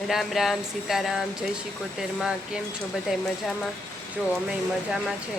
રામ રામ સીતારામ, જય શિકોતેરમાં. કેમ છો બધાય મજામાં? જો અમે મજામાં છે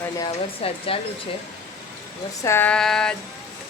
અને આ વરસાદ ચાલુ છે. વરસાદ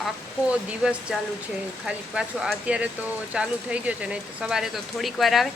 આખો દિવસ ચાલુ છે. ખાલી પાછો અત્યારે તો ચાલુ થઈ ગયો છે, નહીં સવારે તો થોડીક વાર આવે,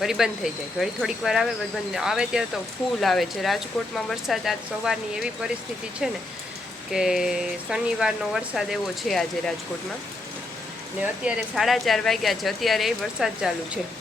વળી બંધ થઈ જાય. ઘણી થોડીક વાર આવે, વળી બંધ આવે ત્યારે તો ફૂલ આવે છે. રાજકોટમાં વરસાદ આજ સવારની એવી પરિસ્થિતિ છે ને કે શનિવારનો વરસાદ એવો છે આજે રાજકોટમાં. ને અત્યારે સાડા ચાર વાગ્યા છે. અત્યારે વરસાદ ચાલુ છે.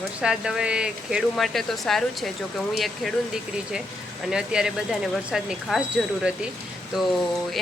વરસાદ હવે ખેડૂ માટે તો સારું છે જો કે હું એક ખેડૂત દીકરી છે અને અત્યારે બધાને વરસાદની ખાસ જરૂર હતી. તો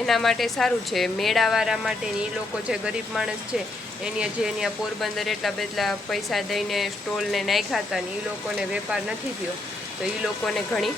એના માટે સારું છે. મેળાવાળા માટે એ લોકો જે ગરીબ માણસ છે, એની જે એની પોરબંદર એટલા બેટલા પૈસા દઈને સ્ટોલને નાખ્યા હતા ને એ લોકોને વેપાર નથી થયો. તો એ લોકોને ઘણી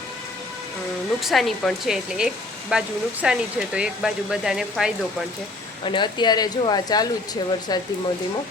નુકસાની પણ છે. એટલે એક બાજુ નુકસાની છે તો એક બાજુ બધાને ફાયદો પણ છે. અને અત્યારે જો આ ચાલુ જ છે વરસાદ ધીમો ધીમો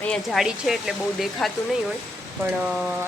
અહીંયા જાડી છે એટલે બહુ દેખાતું નહીં હોય. પણ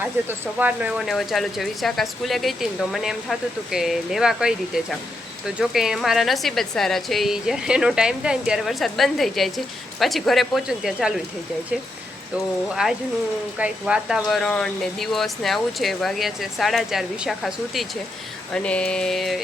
આજે તો સવારનો એવો ને એવો ચાલુ છે. વિશાખા સ્કૂલે ગઈ હતી ને તો મને એમ થતું હતું કે લેવા કઈ રીતે જાઉં. તો જો કે મારા નસીબ જ સારા છે. એ જ્યારે એનો ટાઈમ થાય ને ત્યારે વરસાદ બંધ થઈ જાય છે. પછી ઘરે પહોંચું ને ત્યાં ચાલુ થઈ જાય છે. તો આજનું કાંઈક વાતાવરણ ને દિવસ ને આવું છે. વાગ્યા છે સાડા ચાર. વિશાખા સૂતી છે. અને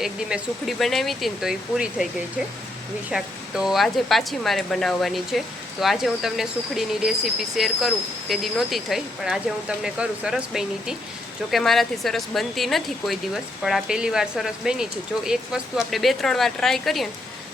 એક દી મેં સુખડી બનાવી હતી ને તો એ પૂરી થઈ ગઈ છે. વિશાખ, તો આજે પાછી મારે બનાવવાની છે. તો આજે હું તમને સુખડીની રેસીપી શેર કરું. તે દી નહોતી થઈ, પણ આજે હું તમને કરું સરસ બની હતી. જોકે મારાથી સરસ બનતી નથી કોઈ દિવસ, પણ આ પહેલી વાર સરસ બની છે. જો એક વસ્તુ આપણે બે, ત્રણ વાર ટ્રાય કરીએ ને,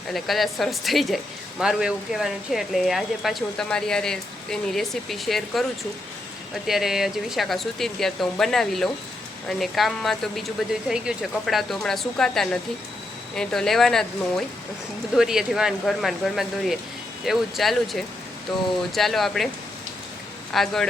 એટલે કદાચ સરસ થઈ જાય. મારું એવું કહેવાનું છે, એટલે આજે પાછી હું તમારી યારે એની રેસીપી શેર કરું છું. અત્યારે હજી વિશાખા સૂતીને ત્યારે તો હું બનાવી લઉં. અને કામમાં તો બીજું બધું થઈ ગયું છે. કપડાં તો હમણાં સુકાતા નથી. એ તો લેવાના જ ન હોય. દોરીએથી વાન ઘરમાં ઘરમાં દોરીએ. એવું જ ચાલુ છે. તો ચાલો આપણે આગળ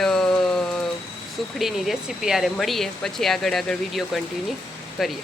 સુખડીની રેસીપી આરે મળીએ. પછી આગળ આગળ વીડિયો કન્ટિન્યુ કરીએ.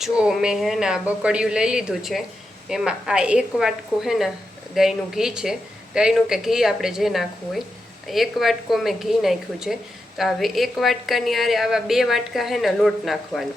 જો મેં હે ને આ બકડિયું લઈ લીધું છે. એમાં આ એક વાટકો હે ને ગાયનું ઘી છે. ગાયનું કે ઘી આપણે જે નાખવું હોય. એક વાટકો મેં ઘી નાખ્યું છે. તો હવે એક વાટકાની આરે આવા બે વાટકા હે ને લોટ નાખવાનો.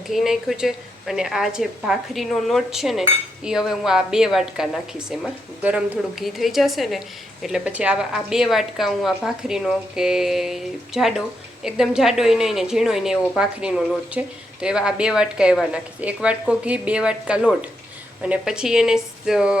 ઘી નાખ્યું છે અને આ જે ભાખરીનો લોટ છે ને એ હવે હું આ બે વાટકા નાખીશ એમાં. ગરમ થોડું ઘી થઈ જશે ને, એટલે પછી આવા આ બે વાટકા હું આ ભાખરીનો કે જાડો, એકદમ જાડોય નહીં ને ઝીણોય ને એવો ભાખરીનો લોટ છે. તો એવા આ બે વાટકા એવા નાખીશ. એક વાટકો ઘી, બે વાટકા લોટ. અને પછી એને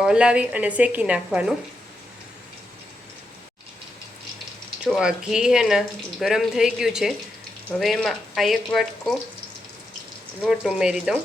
હલાવી અને શેકી નાખવાનું. જો આ ઘી હે ને, ગરમ થઈ ગયું છે, હવે એમાં આ એક વાટકો લોટ ઉમેરી દઉં.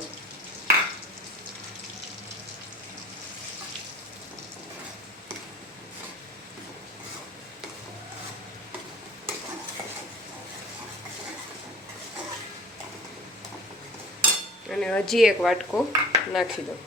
અને હજી એક વાટકો નાખી દઉં.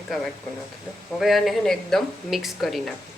એકા વાટકો નાખી દઉં હવે આને હે ને એકદમ મિક્સ કરી નાખું.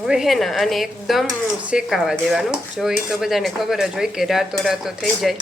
હવે હે ને આને એકદમ શેકાવા દેવાનું. જો એ તો બધાને ખબર જ હોય કે રાતો રાતો થઈ જાય.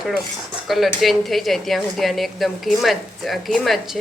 થોડો કલર ચેન્જ થઈ જાય ત્યાં સુધી આને એકદમ ઘીમાં જ, આ ઘીમાં જ છે.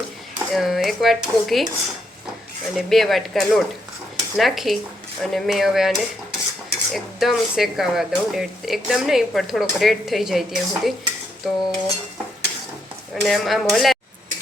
એક વાટકો ઘી અને બે વાટકા લોટ નાખી અને મેં હવે આને એકદમ શેકાવા દઉં. રેડ, એકદમ નહીં, પણ થોડોક રેડ થઈ જાય ત્યાં સુધી. તો, અને આમ આમ હલાય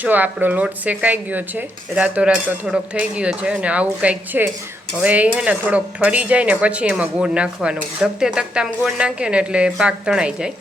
જો આપણો લોટ શેકાઈ ગયો છે રાતો રાતો થોડોક થઈ ગયો છે અને આવું કંઈક છે, હવે એ ને થોડોક ઠરી જાય ને પછી એમાં ગોળ નાખવાનો. ધકતે તકતામાં ગોળ નાખે ને એટલે પાક તણાઈ જાય.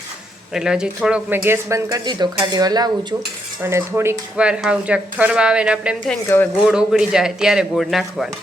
એટલે હજી થોડોક મેં ગેસ બંધ કરી દીધો, ખાલી હલાવું છું અને થોડીક વાર હાવ જાક ઠરવા આવે ને આપણે એમ થાય ને કે હવે ગોળ ઓગળી જાય ત્યારે ગોળ નાખવાનો.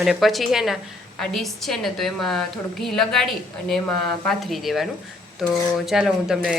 અને પછી હે ને આ ડીશ છે ને તો એમાં થોડું ઘી લગાડી અને એમાં પાથરી દેવાનું. તો ચાલો હું તમને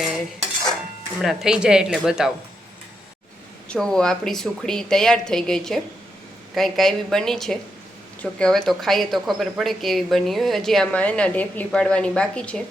હમણાં થઈ જાય એટલે બતાવું. જો આપણી સુખડી તૈયાર થઈ ગઈ છે, કાંઈક એવી બની છે જો કે હવે તો ખાઈએ તો ખબર પડે કેવી બની હોય. હજી આમાં એના ઢેફલી પાડવાની બાકી છે.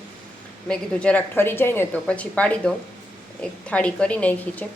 મેં કીધું જરાક ઠરી જાય ને તો પછી પાડી દઉં. એક થાળી કરી નાખી છે.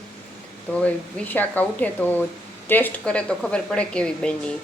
તો હવે વિશાખા ઉઠે તો ટેસ્ટ કરે તો ખબર પડે કેવી બની.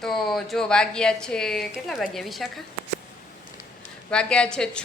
તો જો વાગ્યા છે, કેટલા વાગ્યા વિશાખા? વાગ્યા છે છ.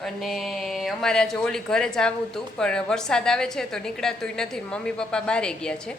અને અમારે આજે ઓલી ઘરે જ આવવું હતું, પણ વરસાદ આવે છે તો નીકળાતું નથી મમ્મી પપ્પા બહારે ગયા છે.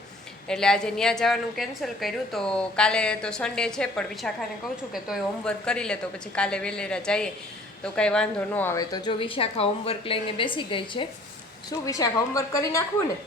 એટલે આજે ત્યાં જવાનું કેન્સલ કર્યું તો કાલે તો સન્ડે છે, પણ વિશાખાને કહું છું કે તોય હોમવર્ક કરી લે તો પછી કાલે વહેલેરા જઈએ, તો કાંઈ વાંધો ન આવે. તો જો વિશાખા હોમવર્ક લઈને બેસી ગઈ છે. શું વિશાખા હોમવર્ક કરી નાખવું ને?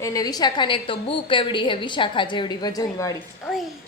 એને વિશાખાને એક તો બુક એવડી હે વિશાખા જેવડી વજનવાળી.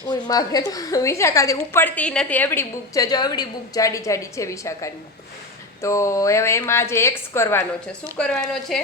ઓય. માગે તો વિશાખાથી ઉપડતી નથી એવડી બુક છે જો એવડી બુક જાડી જાડી છે વિશાખાની. તો હવે એમાં આજે એક્સ કરવાનો છે. શું કરવાનો છે?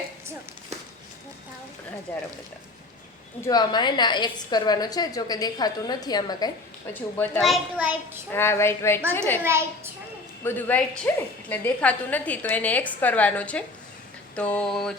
હજારો બતાવ. જો આમાં હે ના એક્સ કરવાનો છે જો કે દેખાતું નથી આમાં કઈ. પછી હું બતાવું. હા વ્હાઈટ વ્હાઈટ છે બધું ને વ્હાઈટ છે ને. બધું વ્હાઈટ છે ને? એટલે દેખાતું નથી તો એને એક્સ કરવાનો છે. તો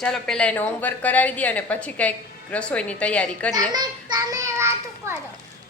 ચાલો પહેલા એને હોમવર્ક કરાવી દઈએ અને પછી કંઈક રસોઈની તૈયારી કરીએ.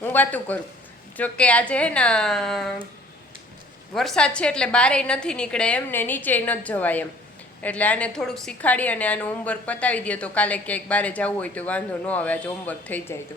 હું વાતું કરું. જો કે આજે ને વરસાદ છે એટલે બારે નથી નીકળે એમ ને નીચે નથી જવાય એમ. એટલે આને થોડુંક શીખાડી અને આનું હોમવર્ક પતાવી દઈએ. તો કાલે ક્યાંક બારે જવું હોય તો વાંધો ન આવે આજે હોમવર્ક થઈ જાય તો.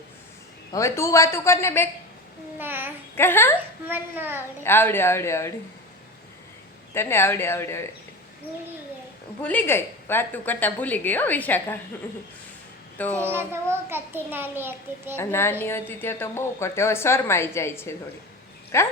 હવે તું વાતું કર ને બે ના. કહા મને ન આવડે. આવડે આવડે આવડે. તને આવડે આવડે આવડે. ભૂલી ગઈ? વાતું કરતા ભૂલી ગઈ હો વિશાખા. તો નાની હતી ત્યાં તો બહુ કરતી. હવે શરમાઈ જાય છે થોડી. કા?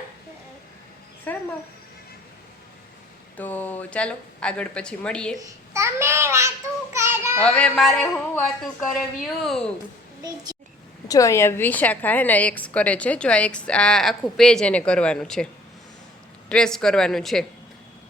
શરમા. તો ચાલો આગળ પછી મળીએ. હવે મારે હું વાતું કરવ્યું? જો અહીંયા વિશાખા હે ને એક્સ કરે છે. જો આ એક્સ આ આખું પેજ એને કરવાનું છે. ટ્રેસ કરવાનું છે.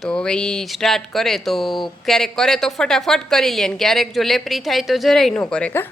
તો હવે એ સ્ટાર્ટ કરે તો ક્યારેક કરે તો ફટાફટ કરી લે ને ક્યારેક જો લેપરી થાય તો જરાય ન કરે કા?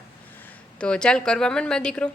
તો ચાલ કરવા મન મારો દીકરો.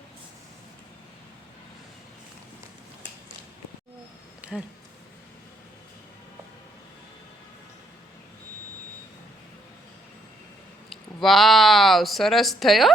વાવ, સરસ થયો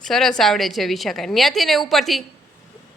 સરસ આવડે છે વિશાખા ત્યાંથી ને ઉપરથી.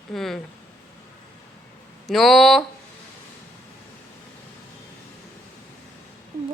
હમ. નો.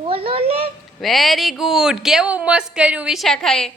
બોલો ને વેરી ગુડ કેવું મસ્ત કર્યું વિશાખાએ?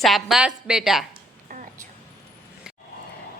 શાબાશ બેટા.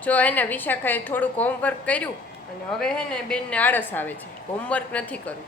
જો. હે ને વિશાખાએ થોડુંક હોમવર્ક કર્યું અને હવે હે ને બેનને આળસ આવે છે. હોમવર્ક નથી કરવું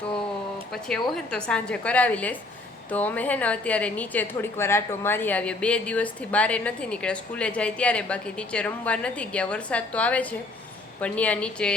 તો પછી એવું હે ને તો સાંજે કરાવી લઈશ તો અમે હે ને અત્યારે નીચે થોડીક વાર આટો મારી આવીએ. બે દિવસથી બારે નથી નીકળ્યા. સ્કૂલે જાય ત્યારે બાકી નીચે રમવા નથી ગયા. વરસાદ તો આવે છે. પણ ત્યાં નીચે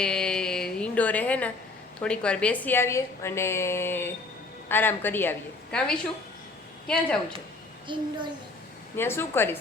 ઇન્ડોરે હે ને થોડીક વાર બેસી આવીએ અને આરામ કરી આવીએ. કાં વિશું? ક્યાં જવું છે? ત્યાં શું કરીશ?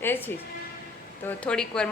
બેસી. તો થોડીક વાર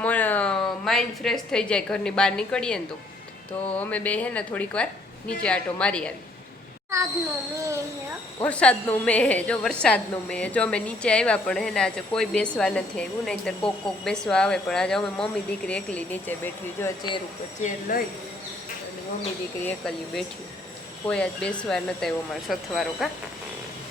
માઇન્ડ ફ્રેશ થઈ જાય ઘરની બહાર નીકળીએ ને તો. તો અમે બે હે ને થોડીક વાર નીચે આટો મારી આવી આજનો મેં હે વરસાદનું મેહ જો વરસાદનો મેહ જો અમે નીચે આવ્યા પણ હે આજે કોઈ બેસવા નથી આવ્યું નહીં કોક કોક બેસવા આવે પણ આજે અમે મમ્મી દીકરી એકલી નીચે બેઠી જો ચેર ઉપર ચેર લઈ અને મમ્મી દીકરી એકલી બેઠી. કોઈ આજ બેસવા નતા આવ્યો અમારે સથવારો કા.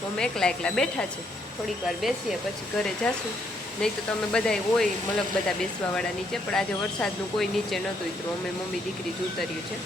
તો અમે એકલા એકલા બેઠા છે. થોડીક વાર બેસીએ પછી ઘરે જાશું. નહીં તો તમે બધાય હોય, મલક બધા બેસવાવાળા નીચે, પણ આજે વરસાદનું કોઈ નીચે નહોતું ઉતરું અમે મમ્મી દીકરી જ ઉતર્યું છે.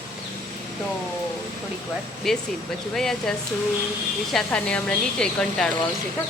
તો થોડીક વાર બેસીને પછી વયા જશું. વિશાખાને હમણાં નીચે કંટાળો આવશે કા?